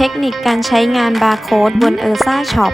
ทคนิคการใช้งานบาร์โค้ดบนเออร์ซ่าช็อป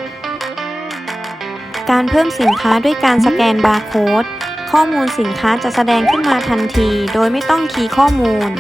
การเพิ่มสินค้าด้วยการสแกนบาร์โค้ดข้อมูลสินค้าจะแสดงขึ้นมาทันที โดยไม่ต้องคีย์ข้อมูล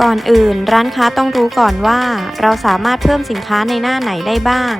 ก่อนอื่นร้านค้าต้องรู้ก่อนว่า เราสามารถเพิ่มสินค้าในหน้าไหนได้บ้าง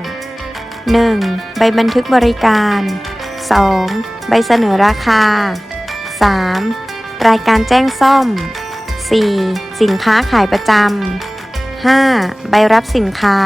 1. ใบบันทึกบริการ 2. ใบเสนอราคา 3. รายการแจ้งซ่อม 4. สินค้าขายประจำ 5. ใบรับสินค้า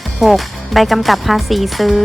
6. ใบกำกับภาษีซื้อ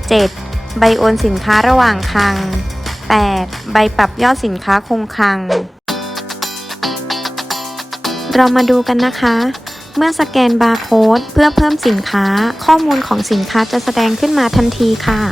7. ใบโอนสินค้าระหว่างคลัง 8. ใบปรับยอดสินค้าคงคลัง เรามาดูกันนะคะ เมื่อสแกนบาร์โค้ดเพื่อเพิ่มสินค้า ข้อมูลของสินค้าจะแสดงขึ้นมาทันทีค่ะ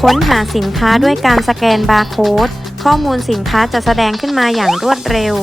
ค้นหาสินค้าด้วยการสแกนบาร์โค้ดข้อมูลสินค้าจะแสดงขึ้นมาอย่างรวดเร็ว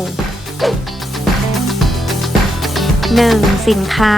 1. สินค้า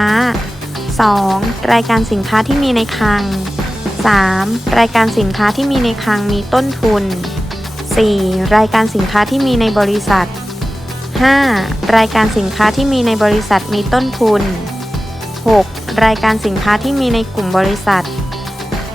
2. รายการสินค้าที่มีในคลัง 3. รายการสินค้าที่มีในคลังมีต้นทุน 4. รายการสินค้าที่มีในบริษัท 5. รายการสินค้าที่มีในบริษัทมีต้นทุน 6. รายการสินค้าที่มีในกลุ่มบริษัท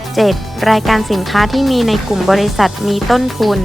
7. รายการสินค้าที่มีในกลุ่มบริษัทมีต้นทุน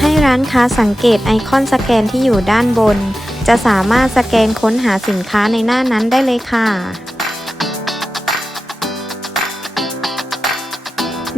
ให้ร้านค้าสังเกตไอคอนสแกนที่อยู่ด้านบน จะสามารถสแกนค้นหาสินค้าในหน้านั้นได้เลยค่ะ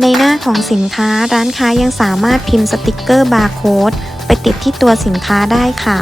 ในหน้าของสินค้าร้านค้ายังสามารถพิมพ์สติกเกอร์บาร์โค้ดไปติดที่ตัวสินค้าได้ค่ะ